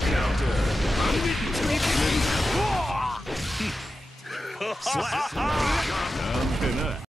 Counter. Unbidden. Slap.